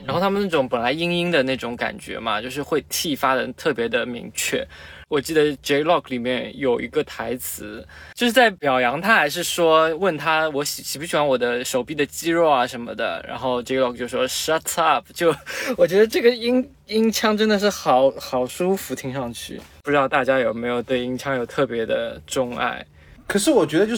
然后他们那种本来阴阴的那种感觉嘛，就是会剃发的特别的明确。我记得《J Lock》里面有一个台词，就是在表扬他，还是说问他我喜喜不喜欢我的手臂的肌肉啊什么的。然后 J Lock 就说 “Shut up”，就我觉得这个音音腔真的是好好舒服，听上去。不知道大家有没有对音腔有特别的钟爱？可是我觉得就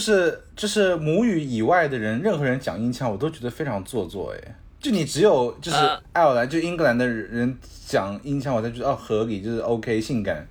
是就是母语以外的人，任何人讲音腔，我都觉得非常做作哎。就你只有就是呃爱尔兰就英格兰的人讲音腔，我才觉得哦合理，就是 OK 性感。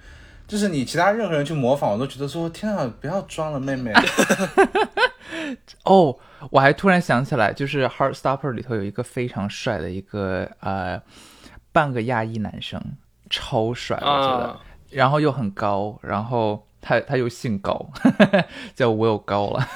就是你其他任何人去模仿，我都觉得说天啊，不要装了，妹妹。哦，我还突然想起来，就是《Heartstopper》里头有一个非常帅的一个呃半个亚裔男生，超帅，我觉得，啊然后又很高，然后他他又姓高，叫 Will 高了。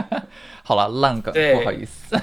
好了，烂梗，不好意思。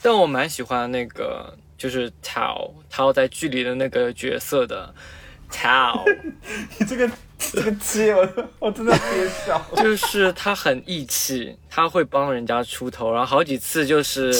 但我蛮喜欢那个，就是 Tao Tao 在剧里的那个角色的 Tao。你这个这个鸡，我我真的憋笑。就是他很义气，他会帮人家出头，然后好几次就是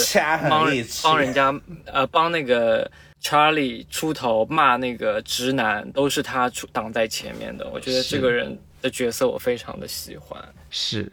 帮帮人家呃帮那个 Charlie 出头骂那个直男，都是他出挡在前面的。我觉得这个人的角色我非常的喜欢。是，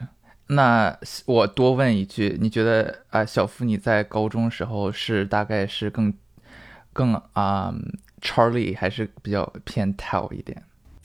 那我多问一句，你觉得啊、小夫你在高中时候是大概是更更啊、Charlie 还是比较偏 Tao 一点？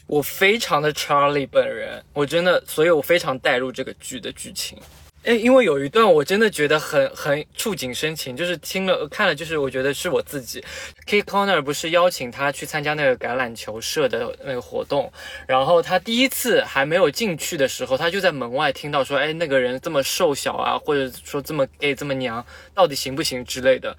我非常的 Charlie 本人，我真的，所以我非常带入这个剧的剧情。哎，因为有一段我真的觉得很很触景生情，就是听了看了，就是我觉得是我自己。K Connor 不是邀请他去参加那个橄榄球社的那个活动，然后他第一次还没有进去的时候，他就在门外听到说，哎，那个人这么瘦小啊，或者说这么 gay 这么娘，到底行不行之类的。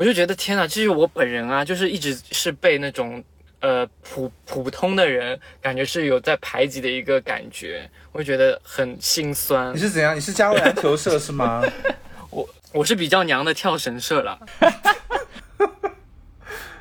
我就觉得天哪，这是我本人啊，就是一直是被那种呃普普通的人感觉是有在排挤的一个感觉，我就觉得很心酸你。是怎样？你是加入篮球社是吗？我我是比较娘的跳绳社了，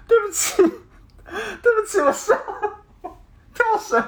对不起，对不起，我是跳绳，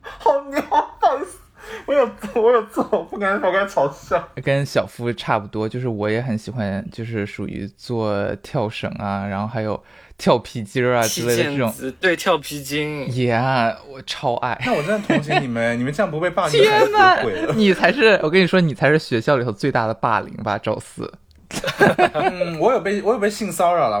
好牛，不好意思，我有我有做，不敢我敢嘲笑。跟小夫差不多，就是我也很喜欢，就是属于做跳绳啊，然后还有跳皮筋儿啊之类的这种。对，跳皮筋。Yeah，我超爱。那我真的同情你们，你们这样不被霸凌天哪，你才是，我跟你说，你才是学校里头最大的霸凌吧，赵四。嗯，我有被我有被性骚扰了，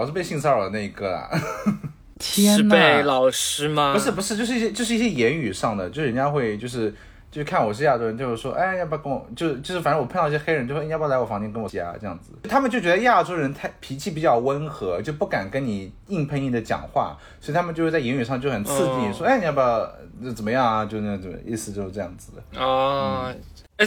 我是被性骚扰的那一个啦。天，是被老师吗？不是不是，就是一些就是一些言语上的，就是人家会就是就是看我是亚洲人，就是说，哎，要不要跟我？就就是反正我碰到一些黑人，就说要不要来我房间跟我家这样子。他们就觉得亚洲人太脾气比较温和，就不敢跟你硬碰硬的讲话，所以他们就会在言语上就很刺激你，说，哎，你要不要怎么样啊？就那种意思就是这样子的啊。哎，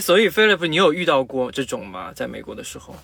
所以 Philip，你有遇到过这种吗？在美国的时候？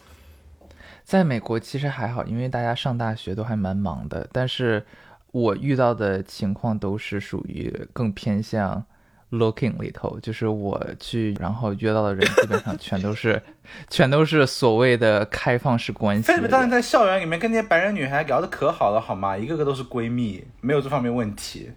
在美国其实还好，因为大家上大学都还蛮忙的，但是。我遇到的情况都是属于更偏向 looking 里头，就是我去然后约到的人基本上全都是，全都是所谓的开放式关系。当年在校园里面跟那些白人女孩聊的可好了，好吗？一个个都是闺蜜，没有这方面问题。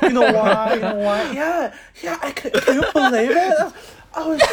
You know why? You know why? Yeah, yeah. I can. Can you believe it? Oh.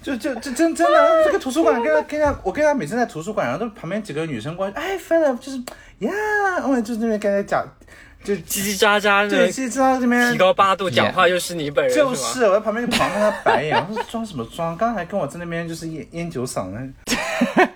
就就就真真的，这个图书馆跟 跟他，我跟他每次在图书馆，然后都旁边几个女生过来，哎，Philip 就是呀，我就是那边跟他讲，就叽叽喳喳，对，叽叽喳喳这边提高八度讲话，又是你本人，就是我在旁边就狂看他白眼，我说装什么装？刚才跟我在那边就是烟烟酒嗓呢。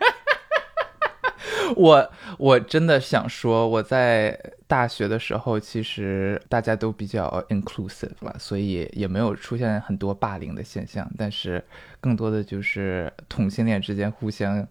我我真的想说，我在大学的时候，其实大家都比较 inclusive 了，所以也没有出现很多霸凌的现象。但是更多的就是同性恋之间互相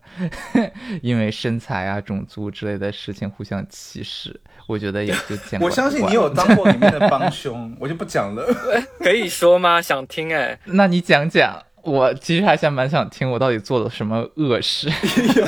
因为身材啊、种族之类的事情互相歧视。我觉得也就见过。我相信你有当过里面的帮 凶，我就不讲了。可以说吗？想听哎？那你讲讲。我其实还想蛮想听我到底做了什么恶事。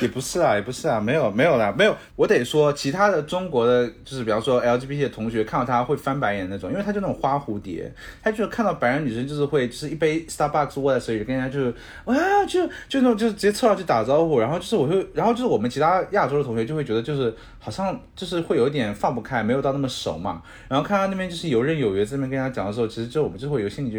也不是啊，也不是啊，没有没有啦，没有。我得说，其他的中国的，就是比方说 LGBT 的同学看到他会翻白眼那种，因为他就那种花蝴蝶，他就看到白人女生就是会，就是一杯 Starbucks 握在手里，跟人家就是哇，就就那种就是直接凑上去打招呼，然后就是我会，然后就是我们其他亚洲的同学就会觉得就是好像就是会有一点放不开，没有到那么熟嘛。然后看到那边就是游刃有余这边跟他讲的时候，其实就我们就会有心里就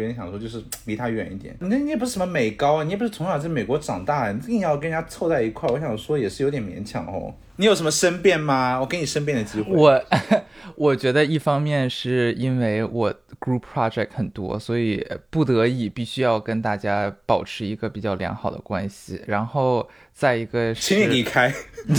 有点想说，就是离他远一点。那你也不是什么美高啊，你也不是从小在美国长大，你硬要跟人家凑在一块，我想说也是有点勉强哦。你有什么申辩吗？我给你申辩的机会。我 我觉得一方面是因为我 group project 很多，所以不得已必须要跟大家保持一个比较良好的关系。然后再一个是，请你离开。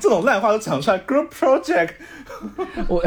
这种烂话都讲出来，group project。我。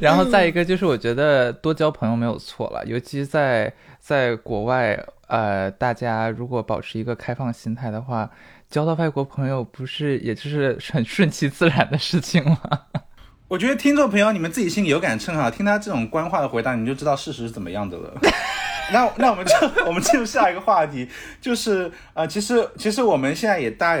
然后再一个就是，我觉得多交朋友没有错了，尤其在在国外，呃，大家如果保持一个开放心态的话，交到外国朋友不是也就是 很顺其自然的事情吗？我觉得听众朋友你们自己心里有杆秤哈，听他这种官话的回答，你就知道事实是怎么样的了。那那我们就我们进入下一个话题，就是呃，其实其实我们现在也大家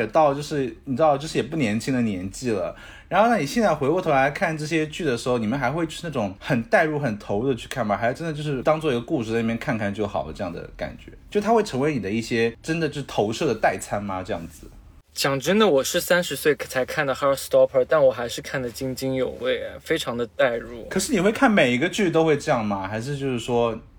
也到就是你知道就是也不年轻的年纪了。然后呢，你现在回过头来看这些剧的时候，你们还会就是那种很带入、很投入的去看吗？还是真的就是当做一个故事在那边看看就好了这样的感觉？就它会成为你的一些真的就投射的代餐吗？这样子？讲真的，我是三十岁才看的《Heartstopper》，但我还是看得津津有味，非常的带入。可是你会看每一个剧都会这样吗？还是就是说？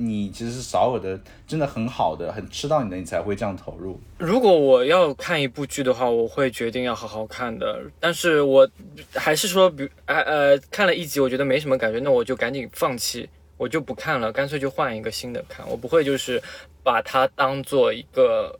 你其实是少有的，真的很好的，很吃到你的，你才会这样投入。如果我要看一部剧的话，我会决定要好好看的。但是我还是说，比呃呃看了一集，我觉得没什么感觉，那我就赶紧放弃，我就不看了，干脆就换一个新的看。我不会就是把它当做一个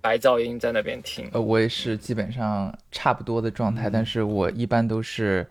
白噪音在那边听。呃，我也是基本上差不多的状态，但是我一般都是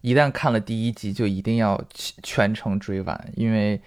一旦看了第一集，就一定要全程追完，因为。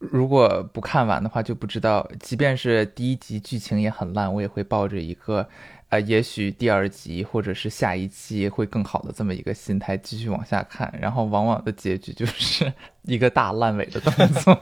如果不看完的话，就不知道。即便是第一集剧情也很烂，我也会抱着一个，呃，也许第二集或者是下一季会更好的这么一个心态继续往下看。然后往往的结局就是 一个大烂尾的动作。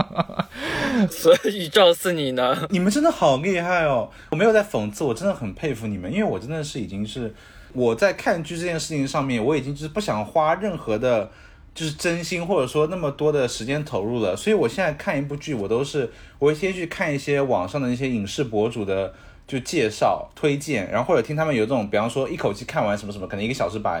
所以赵四你呢？你们真的好厉害哦！我没有在讽刺，我真的很佩服你们，因为我真的是已经是我在看剧这件事情上面，我已经就是不想花任何的。就是真心，或者说那么多的时间投入了，所以我现在看一部剧，我都是我会先去看一些网上的那些影视博主的就介绍、推荐，然后或者听他们有这种，比方说一口气看完什么什么，可能一个小时把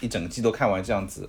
一整季都看完这样子。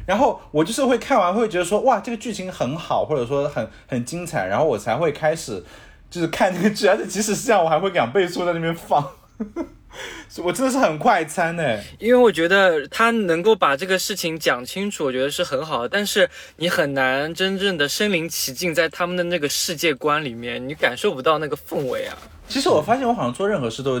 然后我就是会看完会觉得说哇这个剧情很好，或者说很很精彩，然后我才会开始就是看这个剧，而且即使是这样，我还会两倍速在那边放。我真的是很快餐呢，因为我觉得他能够把这个事情讲清楚，我觉得是很好的。但是你很难真正的身临其境在他们的那个世界观里面，你感受不到那个氛围啊。其实我发现我好像做任何事都是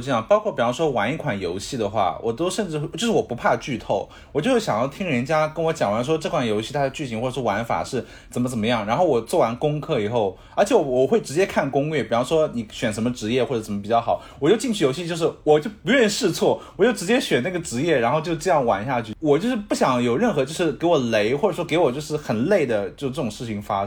这样，包括比方说玩一款游戏的话，我都甚至就是我不怕剧透，我就是想要听人家跟我讲完说这款游戏它的剧情或者是玩法是怎么怎么样，然后我做完功课以后，而且我会直接看攻略，比方说你选什么职业或者怎么比较好，我就进去游戏就是我就不愿意试错，我就直接选那个职业，然后就这样玩下去。我就是不想有任何就是给我雷或者说给我就是很累的就这种事情发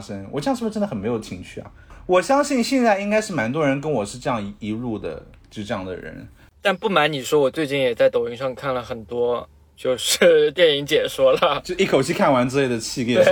生，我这样是不是真的很没有情趣啊？我相信现在应该是蛮多人跟我是这样一路的，就这样的人。但不瞒你说，我最近也在抖音上看了很多，就是 电影解说了，就一口气看完之类的系列。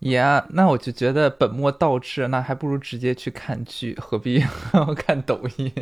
呀，那我就觉得本末倒置，那还不如直接去看剧，何必 看抖音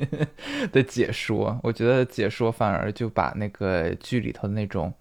的解说？我觉得解说反而就把那个剧里头的那种。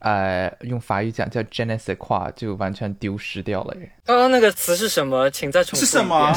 呃，用法语讲叫 g e n e s i q u a 就完全丢失掉了。刚刚那个词是什么？请再重复。是什么？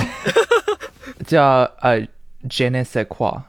叫呃 g e n e s i q u a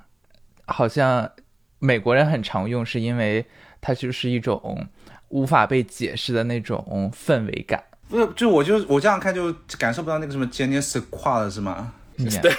好像美国人很常用，是因为它就是一种无法被解释的那种氛围感。不是，就我就我这样看就感受不到那个什么 g e n e s i q u a 了，是吗？对。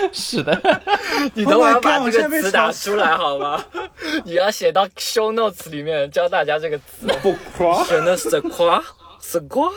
是的，你等会要把这个词打出来好吗？你要写到 show notes 里面教大家这个词。不夸，真的是夸，是夸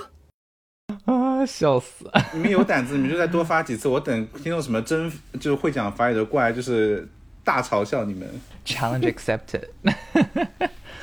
啊！笑死！你们有胆子，你们就再多发几次。我等听到什么真就是会讲法语的过来，就是大嘲笑你们。Challenge accepted。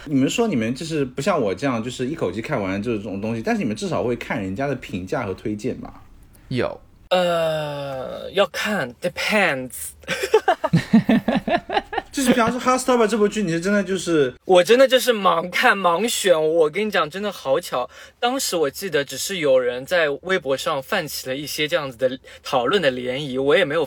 你们说你们就是不像我这样，就是一口气看完这种东西，但是你们至少会看人家的评价和推荐吧？有。呃，要看，depends。就是比方说《Hot Stopper》这部剧，你是真的就是，我真的就是盲看盲选。我跟你讲，真的好巧，当时我记得只是有人在微博上泛起了一些这样子的讨论的涟漪，我也没有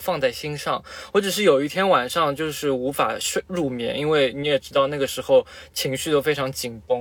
放在心上。我只是有一天晚上就是无法睡入眠，因为你也知道那个时候情绪都非常紧绷，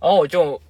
然后我就。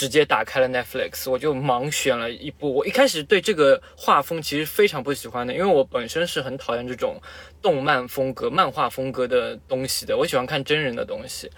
直接打开了 Netflix，我就盲选了一部。我一开始对这个画风其实非常不喜欢的，因为我本身是很讨厌这种动漫风格、漫画风格的东西的。我喜欢看真人的东西，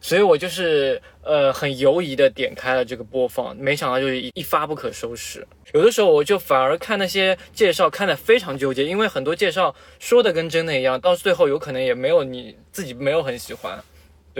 所以我就是呃很犹疑的点开了这个播放，没想到就是一发不可收拾。有的时候我就反而看那些介绍看的非常纠结，因为很多介绍说的跟真的一样，到最后有可能也没有你自己没有很喜欢。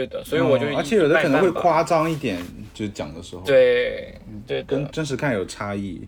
对的，所以我就而且有的可能会夸张一点，就讲的时候，对对，跟真实看有差异。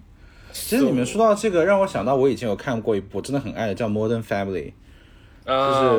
其实你们说到这个，让我想到我以前有看过一部真的很爱的，叫《Modern Family》，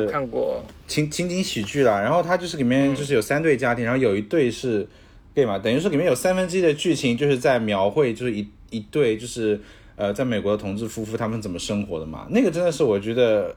就是看过情情景喜剧啦。然后它就是里面就是有三对家庭，然后有一对是 gay 嘛，等于说里面有三分之一的剧情就是在描绘就是一一对就是呃在美国的同志夫妇他们怎么生活的嘛。那个真的是我觉得，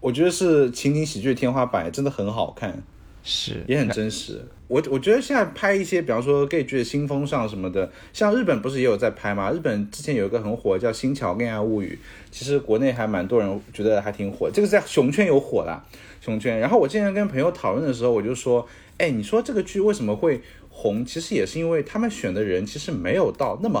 我觉得是情景喜剧的天花板，真的很好看。是，也很真实。我我觉得现在拍一些，比方说 gay 剧的新风尚什么的，像日本不是也有在拍吗？日本之前有一个很火叫《新桥恋爱物语》，其实国内还蛮多人觉得还挺火。这个在熊圈有火的，熊圈。然后我之前跟朋友讨论的时候，我就说，哎，你说这个剧为什么会红？其实也是因为他们选的人其实没有到那么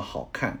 好看，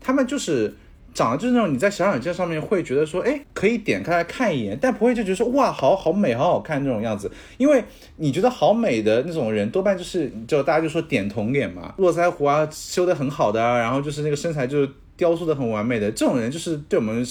他们就是。长得就是那种你在小软件上面会觉得说，哎，可以点开来看一眼，但不会就觉得说，哇，好好美，好好看那种样子。因为你觉得好美的那种人，多半就是就大家就说点瞳脸嘛，络腮胡啊修得很好的啊，然后就是那个身材就是雕塑的很完美的这种人，就是对我们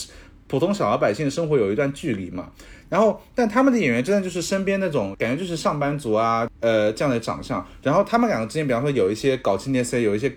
普通小老百姓的生活有一段距离嘛。然后，但他们的演员真的就是身边那种感觉就是上班族啊，呃这样的长相。然后他们两个之间，比方说有一些搞青年 C，有一些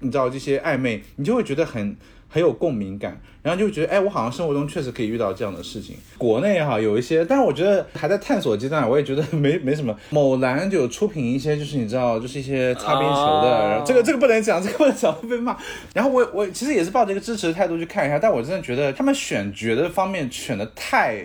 你知道这些暧昧，你就会觉得很。很有共鸣感，然后就觉得，哎，我好像生活中确实可以遇到这样的事情。国内哈有一些，但是我觉得还在探索阶段，我也觉得 没没什么。某蓝就有出品一些，就是你知道，就是一些擦边球的，然后这个这个不能讲，这个不能讲会被骂。然后我我其实也是抱着一个支持的态度去看一下，但我真的觉得他们选角的方面选的太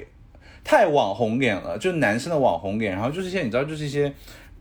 太网红脸了，就是男生的网红脸，然后就是一些你知道，就是一些。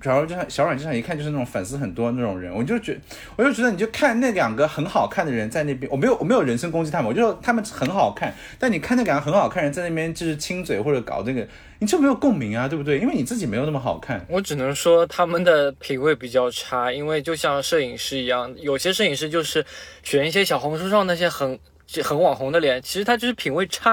小软件上小软件上一看就是那种粉丝很多那种人，我就觉我就觉得你就看那两个很好看的人在那边，我没有我没有人身攻击他们，我就说他们很好看，但你看那两个很好看人在那边就是亲嘴或者搞那个，你就没有共鸣啊，对不对？因为你自己没有那么好看。我只能说他们的品味比较差，因为就像摄影师一样，有些摄影师就是选一些小红书上那些很。就很网红的脸，其实他就是品味差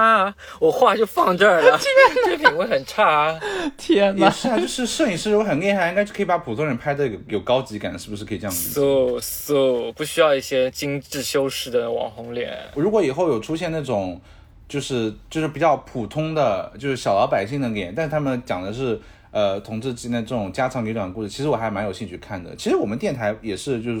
啊！我话就放这儿了，这品味很差啊！天哪，也是啊，就是摄影师如果很厉害，应该就可以把普通人拍的有有高级感，是不是可以这样子？so so 不需要一些精致修饰的网红脸。如果以后有出现那种，就是就是比较普通的，就是小老百姓的脸，但是他们讲的是呃同志之间的这种家长里短故事，其实我还蛮有兴趣看的。其实我们电台也是，就是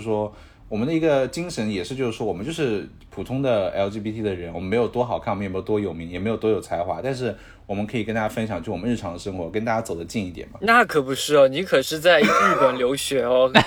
说。我们的一个精神也是，就是说，我们就是普通的 LGBT 的人，我们没有多好看，我们也没有多有名，也没有多有才华，但是我们可以跟大家分享，就我们日常的生活，跟大家走得近一点嘛。那可不是哦，你可是在日本留学哦。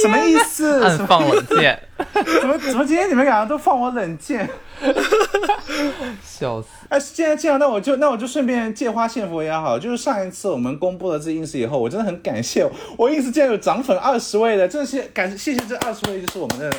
什么意思？暗放冷箭？怎么怎么今天你们两个都放我冷箭？哈 哈笑死！哎，既然这样，那我就那我就顺便借花献佛也好。就是上一次我们公布了这 ins 以后，我真的很感谢我 ins 竟然有涨粉二十位的，真的是感谢谢这二十位，就是我们的。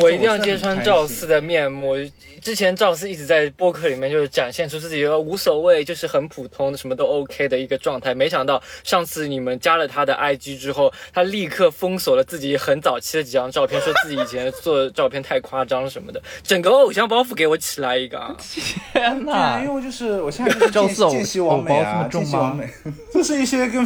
我一定要揭穿赵四的面目。之前赵四一直在播客里面就是展现出自己无所谓，就是很普通的什么都 OK 的一个状态。没想到上次你们加了他的 IG 之后，他立刻封锁了自己很早期的几张照片，说自己以前做的照片太夸张什么的，整个偶像包袱给我起来一个。天哪！因为就是我现在就是见见习完美啊，见习完美。这是一些跟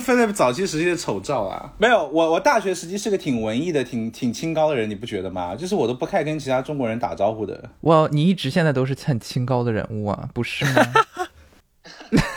Philip 早期时期的丑照啊。没有，我我大学时期是个挺文艺的、挺挺清高的人，你不觉得吗？就是我都不太跟其他中国人打招呼的。哇，你一直现在都是很清高的人物啊，不是吗？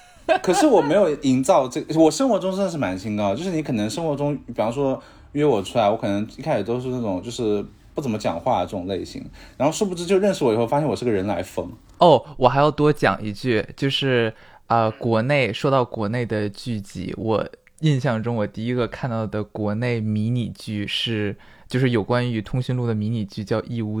可是我没有营造这，我生活中真的是蛮清高。就是你可能生活中，比方说约我出来，我可能一开始都是那种就是不怎么讲话这种类型，然后殊不知就认识我以后，发现我是个人来疯。哦，我还要多讲一句，就是啊，国内说到国内的剧集，我印象中我第一个看到的国内迷你剧是。就是有关于通讯录的迷你剧叫《义乌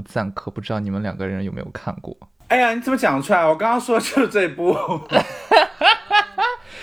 赞客》，不知道你们两个人有没有看过？哎呀，你怎么讲出来？我刚刚说的就是这部。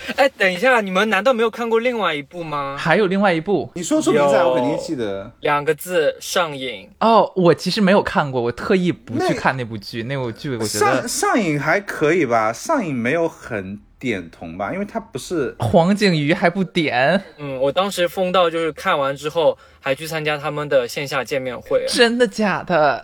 哎，等一下，你们难道没有看过另外一部吗？还有另外一部，你说出名字，我肯定记得。两个字，上瘾。哦，我其实没有看过，我特意不去看那部剧。那部剧我觉得上上瘾还可以吧，上瘾没有很。点同吧，因为它不是黄景瑜还不点。嗯，我当时疯到就是看完之后还去参加他们的线下见面会。真的假的？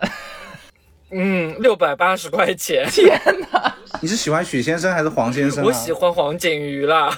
嗯，六百八十块钱。天哪！你是喜欢许先生还是黄先生？我喜欢黄景瑜啦。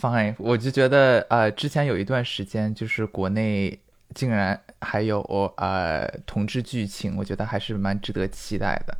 Fine，我就觉得呃，之前有一段时间就是国内竟然还有呃同志剧情，我觉得还是蛮值得期待的。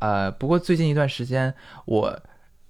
呃，不过最近一段时间我。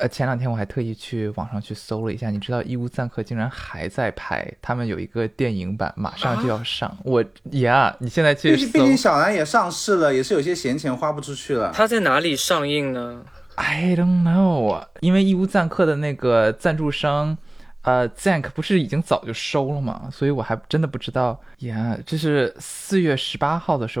呃，前两天我还特意去网上去搜了一下，你知道《义乌赞客》竟然还在拍，他们有一个电影版，马上就要上。我呀，你现在去搜，毕竟小兰也上市了，也是有些闲钱花不出去了。他在哪里上映呢？I don't know，因为《义乌赞客》的那个赞助商，呃，Zank 不是已经早就收了吗，所以我还真的不知道。呀，这是四月十八号的时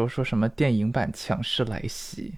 候说什么电影版强势来袭，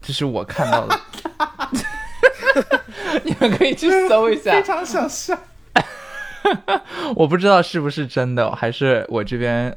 这是我看到的。可以去搜一下，非常想笑。我不知道是不是真的，还是我这边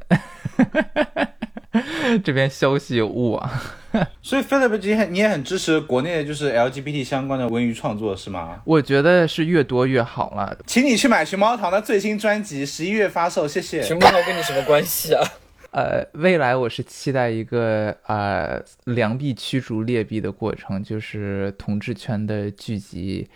这边消息有误啊。所以 Philip 今天你也很支持国内的就是 LGBT 相关的文娱创作是吗？我觉得是越多越好了。请你去买熊猫糖的最新专辑，十一月发售，谢谢。熊猫糖跟你什么关系啊？呃，未来我是期待一个呃良币驱逐劣币的过程，就是同志圈的聚集，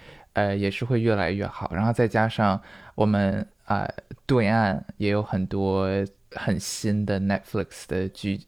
呃也是会越来越好。然后再加上我们啊对岸也有很多很新的 Netflix 的剧，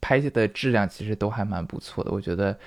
拍的质量其实都还蛮不错的。我觉得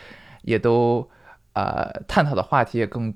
也都呃探讨的话题也更。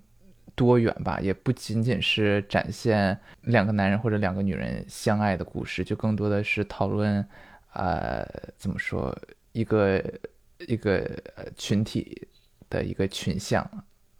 多元吧，也不仅仅是展现两个男人或者两个女人相爱的故事，就更多的是讨论，呃，怎么说一个一个群体的一个群像，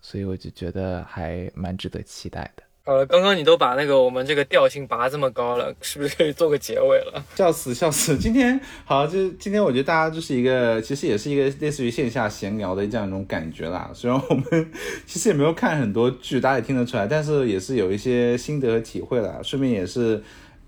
所以我就觉得还蛮值得期待的。呃，刚刚你都把那个我们这个调性拔这么高了，是不是可以做个结尾了？笑死笑死！今天好，就是今天我觉得大家就是一个，其实也是一个类似于线下闲聊的这样一种感觉啦。虽然我们其实也没有看很多剧，大家也听得出来，但是也是有一些心得和体会啦。顺便也是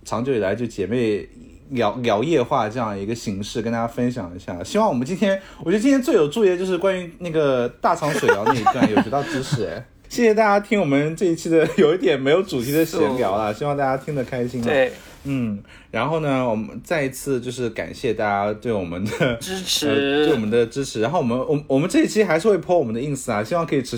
长久以来就姐妹聊聊夜话这样一个形式跟大家分享一下。希望我们今天，我觉得今天最有助于的就是关于那个大肠水疗那一段有学到知识哎。谢谢大家听我们这一期的有一点没有主题的闲聊啊，希望大家听得开心。对，嗯，然后呢，我们再一次就是感谢大家对我们的 支呃持对我们的支持。然后我们我我们这一期还是会 po 我们的 ins 啊，希望可以持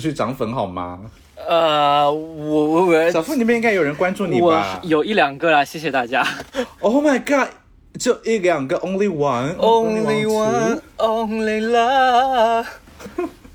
续涨粉好吗？呃，我我我小付那边应该有人关注你我吧有一两个啦，谢谢大家。？Oh my god，就一两个，only one，only one, only love。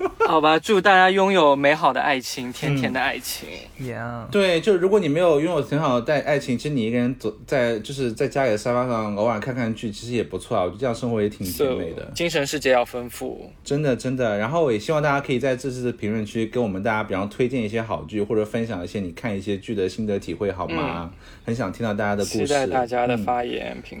好吧，祝大家拥有美好的爱情，甜甜的爱情。Yeah，对，就如果你没有拥有很好的爱爱情，其实你一个人走在就是在家里的沙发上，偶尔看看剧，其实也不错啊。我觉得这样生活也挺甜美的。精神世界要丰富。真的真的，然后我也希望大家可以在这次的评论区给我们大家，比方推荐一些好剧，或者分享一些你看一些剧的心得体会，好吗？很想听到大家的故事，期待大家的嗯发言评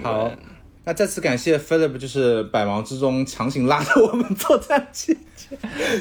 好论。那再次感谢 Philip，就是百忙之中强行拉着我们做这期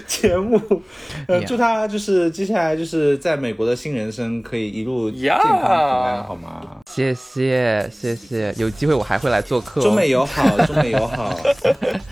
节目，呃祝他就是接下来就是在美国的新人生可以一路健康平安，好吗？谢谢谢谢，有机会我还会来做客、哦。中美友好，中美友好，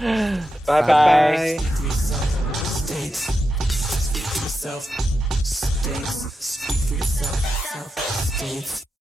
拜拜